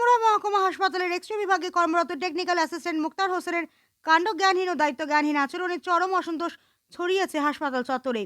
তেলিয়ামুড়া মহকুমা হাসপাতালের এক্স বিভাগে কর্মরত টেকনিক্যাল অ্যাসিস্ট্যান্ট মুক্তার হোসেনের কাণ্ড জ্ঞানহীন ও দায়িত্ব জ্ঞানহীন আচরণের চরম অসন্তোষ ছড়িয়েছে হাসপাতাল চত্বরে।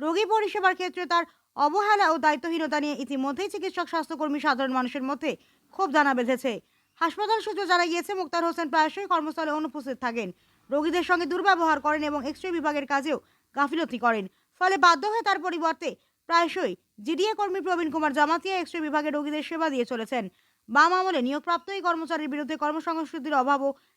রোগী পরিষেবার ক্ষেত্রে তার অবহেলা ও দায়িত্বহীনতা নিয়ে ইতিমধ্যেই চিকিৎসক, স্বাস্থ্যকর্মী, সাধারণ মানুষের মধ্যে ক্ষোভ জানা বেঁধেছে। হাসপাতাল সূত্রে জানা গিয়েছে, মুক্তার হোসেন প্রায়শই কর্মস্থলে অনুপস্থিত থাকেন। রোগীদের সঙ্গে দুর্ব্যবহার করেন এবং এক্স বিভাগের কাজেও গাফিলতি করেন। ফলে বাধ্য হয়ে তার পরিবর্তে প্রায়শই জিডিএ কর্মী প্রবীণ কুমার জামাতিয়া এক্স বিভাগে রোগীদের সেবা দিয়ে চলেছেন। বাম আমলে নিয়োগপ্রাপ্ত এই কর্মচারীর বিরুদ্ধে কর্মসংস্কৃতির অভাব ও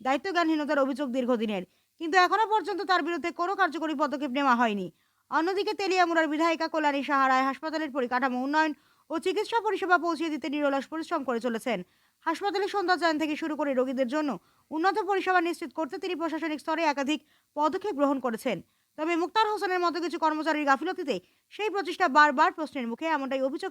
দায়িত্বজ্ঞানহীনতার অভিযোগ দীর্ঘদিনের। কিন্তু এখনও পর্যন্ত তার বিরুদ্ধে কোনো কার্যকরী পদক্ষেপ নেওয়া হয়নি। অন্যদিকে তেলিয়ামুড়ার বিধায়িকা কল্যাণী সাহারায় হাসপাতালের পরিকাঠামো উন্নয়ন ও চিকিৎসা পরিষেবা পৌঁছিয়ে দিতে নিরলস পরিশ্রম করে চলেছেন। হাসপাতালের সৌন্দর্যায়ন থেকে শুরু করে রোগীদের জন্য উন্নত পরিষেবা নিশ্চিত করতে তিনি প্রশাসনিক স্তরে একাধিক পদক্ষেপ গ্রহণ করেছেন। তবে মুক্তার হোসেনের মতো কিছু কর্মচারীর গাফিলতিতে সেই প্রচেষ্টা বারবার প্রশ্নের মুখে, এমনটাই অভিযোগ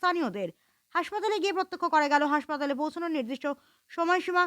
স্থানীয়দের। হাসপাতালে গিয়ে প্রত্যক্ষ করা গেল। হাসপাতালে পৌঁছানোর নির্দিষ্ট সময়সীমা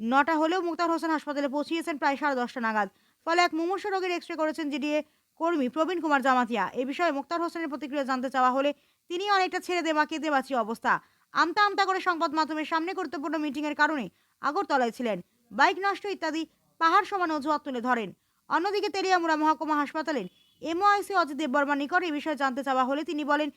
নটা হলেও মুক্তার হোসেন হাসপাতালে পৌঁছিয়েছেন প্রায় সাড়ে দশটা নাগাদ। ফলে এক মুমূর্ষ রোগীর এক্স রে করেছেন জিডিএ কর্মী প্রবীণ কুমার জামাতিয়া। এ বিষয়ে মুক্তার হোসেনের প্রতিক্রিয়া জানতে চাওয়া হলে তিনি অনেকটা ছেড়ে দেমাকে দেবাচি অবস্থা। আমতা আমতা করে সংবাদ মাধ্যমের সামনে গুরুত্বপূর্ণ মিটিংয়ের কারণে আগরতলায় ছিলেন। বাইক নষ্ট ইত্যাদি পাহাড় সমান অজুহাত তুলে ধরেন। অন্যদিকে তেলিয়ামুড়া মহকুমা হাসপাতালের এমওআইসি অজিত দেববর্মা নিকট এই বিষয়ে জানতে চাওয়া হলে তিনি বলেন,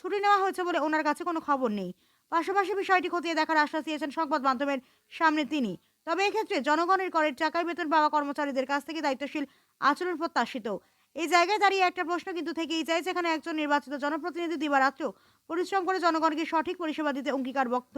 ছুটি নেওয়া হয়েছে বলে ওনার কাছে কোনো খবর নেই। পাশাপাশি বিষয়টি খতিয়ে দেখার আশ্বাস দিয়েছেন সংবাদ মাধ্যমের সামনে তিনি। তবে এক্ষেত্রে জনগণের করের টাকায় বেতন পাওয়া কর্মচারীদের কাছ থেকে দায়িত্বশীল আচরণ প্রত্যাশিত। এই জায়গায় দাঁড়িয়ে একটা প্রশ্ন কিন্তু থেকেই যায়, যেখানে একজন নির্বাচিত জনপ্রতিনিধি দিবারাত্র পরিশ্রম করে জনগণকে সঠিক পরিষেবা দিতে অঙ্গীকারবদ্ধ।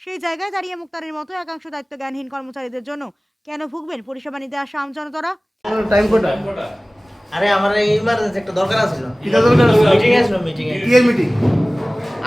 সেই জায়গায় দাঁড়িয়ে মুক্তারের মতো একাংশ দায়িত্ব জ্ঞানহীন কর্মচারীদের জন্য কেন ভুগবেন পরিষেবা নিতে আসা আমজনতারা? টাইম আরে আমার ইমার্জেন্সি একটা দরকার আছিল। কিটা দরকার আছে? মিটিং আছিল মিটিং এ। কি এর মিটিং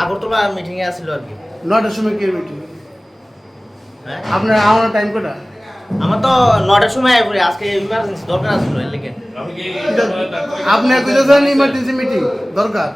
আগরতলা মিটিং এ আছিল আর কি। নটার সময় কি মিটিং হ্যাঁ? আপনার আমার টাইম কোটা? আমার তো নটার সময় আই পড়ে আজকে ইমার্জেন্সি দরকার আছিল এর লেগে। আপনি কইতেছেন ইমার্জেন্সি মিটিং দরকার।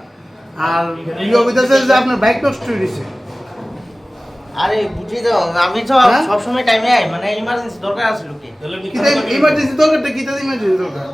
আর ইয়ে কইতেছে যে আপনার বাইক নষ্ট হয়ে গেছে। আরে বুঝি তো আমি তো? সব সময় টাইমে আই মানে ইমার্জেন্সি দরকার আছিল কি? ইমার্জেন্সি দরকারটা কিতা ইমার্জেন্সি দরকার?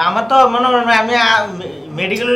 আমার তো মনে হয় আমি মেডিকেল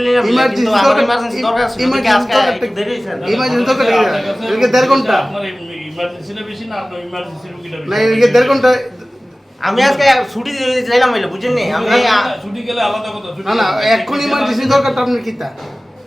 কিন্তু আমার ইমার্জেন্সি দরকার দরকার- দেরি দরকার দেড় ঘণ্টা আপনার ইমার্জেন্সিটা বেশি না আপনার ইমার্জেন্সি রুগীটা বেশি না এদিকে দেড় ঘণ্টা আমি আজকে ছুটি চাইলাম বুঝেন নি আমি ছুটি গেলে আলাদা কথা না না এখন ইমার্জেন্সি দরকারটা আপনার কিতা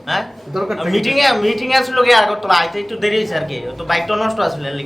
হ্যাঁ? দরকারটা মিটিং এ মিটিং আসলো কি আর করতো আইতে একটু দেরি হয়েছে আর কি তো বাইকটা নষ্ট আসলে এর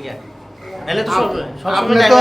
আপনি তো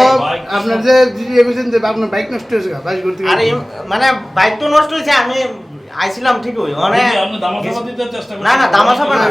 আপনার যে যে এমএসএন যে আপনার বাইক নষ্ট হয়েছে বাইক আরে মানে বাইক তো নষ্ট হয়েছে আমি আইছিলাম ঠিক ওই মানে। না না দামাচাপা না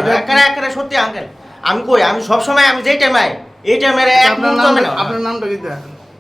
একেবারে সত্যি আঙ্কেল আমি কই আমি সব সময় আমি যেই টাইমে এই টাইমের এক আপনার মুহূর্ত নাম আমি আপনার নামটা কিতা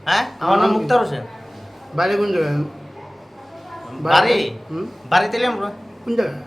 হ্যাঁ? আমার নাম মুক্তার হোসেন। বাইরে কোন জায়গায়? বাড়ি? এলাম আমরা কোন জায়গায়?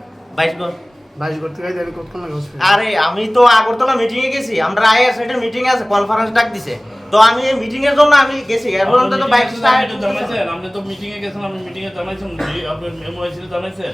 আমি কতক্ষণ লাগে হসপিটাল আরে আমি তো আগরতলা মিটিং এ গেছি। আমরা আইএস এর মিটিং আছে কনফারেন্স ডাক দিছে। তো আমি এই মিটিং এর জন্য আমি গেছি। এখন তো বাইক এ স্টার্ট আপনি তো জানাইছেন, আপনি তো মিটিং এ গেছেন আপনি মিটিং এ জানাইছেন। যে আপনার এমওআইসি জানাইছেন।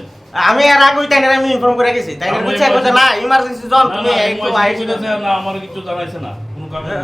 আমি এর আগে ওই আমি ইনফর্ম করে গেছি। তাই আপনি বলছে না ইমার্জেন্সি না তুমি একটু MOIC না। আমার কিছু জানাইছে না।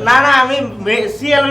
না না। আমি সিএল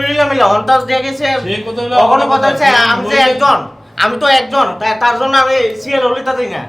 দিয়ে গেছে। সে কথা হলো কখনো কথা কথা, হচ্ছে আমি যে একজন আমি তো একজন তার জন্য আমি সিএল উলিতা দিই না।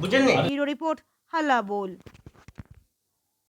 বুঝেননি? রিপোর্ট হাল্লা বল